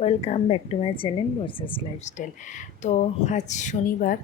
Welcome back to my channel versus lifestyle. তো আজ শনিবার,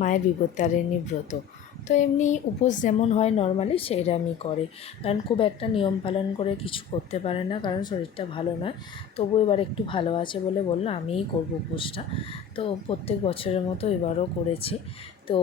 মায়ের বিপত্তারিণী ব্রত। তো এমনি উপোস যেমন হয় নর্মালি সেইরকমই করে। কারণ খুব একটা নিয়ম পালন করে কিছু করতে পারে না, কারণ শরীরটা ভালো নয়। তবু এবার একটু ভালো আছে বলে বলল, আমিই করব উপোসটা। তো প্রত্যেক বছরের মতো এবারও করেছি। তো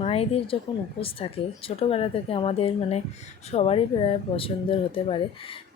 মায়েদের যখন উপোস থাকে, ছোটোবেলা থেকে আমাদের মানে সবারই প্রায় পছন্দের হতে পারে।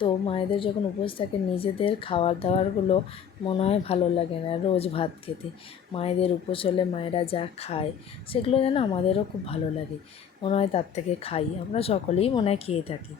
তো মায়েদের যখন উপোস থাকে, নিজেদের খাবার দাবারগুলো মনে হয় ভালো লাগে না, রোজ ভাত খেতে। মায়েদের উপোস হলে মায়েরা যা খায়, সেগুলো যেন আমাদেরও খুব ভালো লাগে। মনে হয় তার থেকে খাই, আমরা সকলেই মনে হয় খেয়ে থাকি।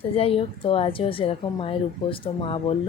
তো যাই হোক, তো আজও সেরকম মায়ের উপোস তো মা বলল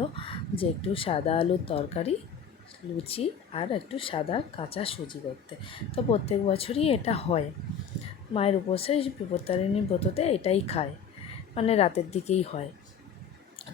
যে, একটু সাদা আলুর তরকারি লুচি আর একটু সাদা কাঁচা সুজি করতে। তো প্রত্যেক বছরই এটা হয়। মায়ের উপোসে বিপত্তারিণী ব্রততে এটাই খায়। মানে রাতের দিকেই হয়।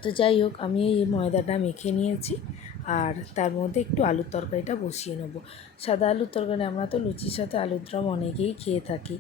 তো যাই হোক, আমি এই ময়দাটা মেখে নিয়েছি। আর তার মধ্যে একটু আলুর তরকারিটা বসিয়ে নেব। সাদা আলুর তরকারি আমরা তো লুচির সাথে আলুর দম অনেকেই খেয়ে থাকি,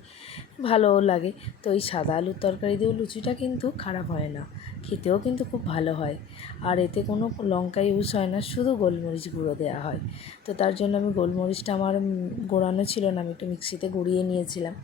ভালোও লাগে। তো এই সাদা আলুর তরকারি দিয়েও লুচিটা কিন্তু খারাপ হয় না, খেতেও কিন্তু খুব ভালো হয়। আর এতে কোনো লঙ্কা ইউজ হয় না, শুধু গোলমরিচ গুঁড়ো দেওয়া হয়। তো তার জন্য আমি গোলমরিচটা আমার গোড়ানো ছিল না, আমি একটু মিক্সিতে গুঁড়িয়ে নিয়েছিলাম।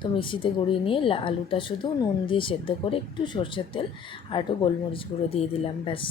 তো মিক্সিতে গড়িয়ে নিয়ে আলুটা শুধু নুন দিয়ে সেদ্ধ করে একটু সর্ষের তেল আর একটু গোলমরিচ গুঁড়ো দিয়ে দিলাম, ব্যাস।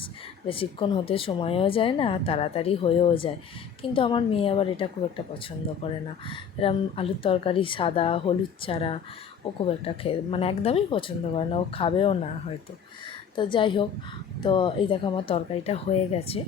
বেশিক্ষণ হতে সময়ও যায় না, তাড়াতাড়ি হয়েও যায়। কিন্তু আমার মেয়ে আবার এটা খুব একটা পছন্দ করে না। এরম আলুর তরকারি সাদা, হলুদ চারা ও খুব একটা খেয়ে মানে একদমই পছন্দ করে না, ও খাবেও না হয়তো। তো যাই হোক, তো এই দেখো আমার তরকারিটা হয়ে গেছে।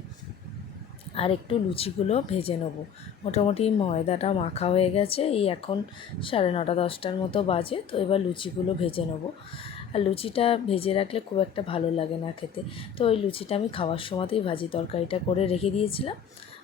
আর একটু লুচিগুলো ভেজে নেব। মোটামুটি ময়দাটা মাখা হয়ে গেছে, এই এখন সাড়ে নটা দশটার মতো বাজে, তো এবার লুচিগুলো ভেজে নেব। আর লুচিটা ভেজে রাখলে খুব একটা ভালো লাগে না খেতে। তো ওই লুচিটা আমি খাওয়ার সময়তেই ভাজি তরকারিটা করে রেখে দিয়েছিলাম।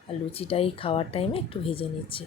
আর লুচিটা এই খাওয়ার টাইমে একটু ভেজে নিচ্ছি।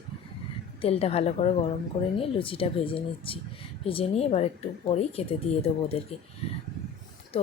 তেলটা ভালো করে গরম করে নিয়ে লুচিটা ভেজে নিচ্ছি। ভেজে নিয়ে এবার একটু পরেই খেতে দিয়ে দেবো ওদেরকে। তো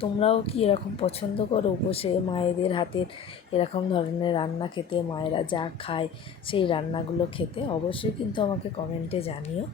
তোমরাও কি এরকম পছন্দ করো? বসে মায়েদের হাতের এরকম ধরনের রান্না খেতে, মায়েরা যা খায় সেই রান্নাগুলো খেতে অবশ্যই কিন্তু আমাকে কমেন্টে জানিও।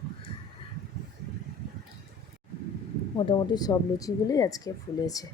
মোটামুটি সব লুচিগুলোই আজকে ফুলেছে,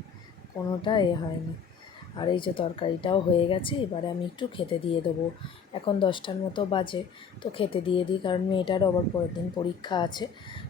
কোনোটা এ হয়নি। আর এই যে তরকারিটাও হয়ে গেছে, এবারে আমি একটু খেতে দিয়ে দেবো। এখন দশটার মতো বাজে, তো খেতে দিয়ে দিই, কারণ মেয়েটার আবার পরের দিন পরীক্ষা আছে।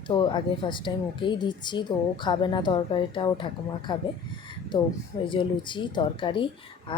তো আগে ফার্স্ট টাইম ওকেই দিচ্ছি, তো ও খাবে না তরকারিটা, ও ঠাকুমা খাবে। তো ওই যে লুচি, তরকারি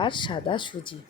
আর সাদা সুজি।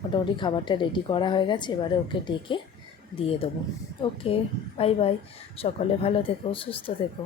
মোটামুটি খাবারটা রেডি করা হয়ে গেছে, এবারে ওকে ডেকে দিয়ে দেবো। ওকে বাই বাই সকলে ভালো থেকো, সুস্থ থেকো।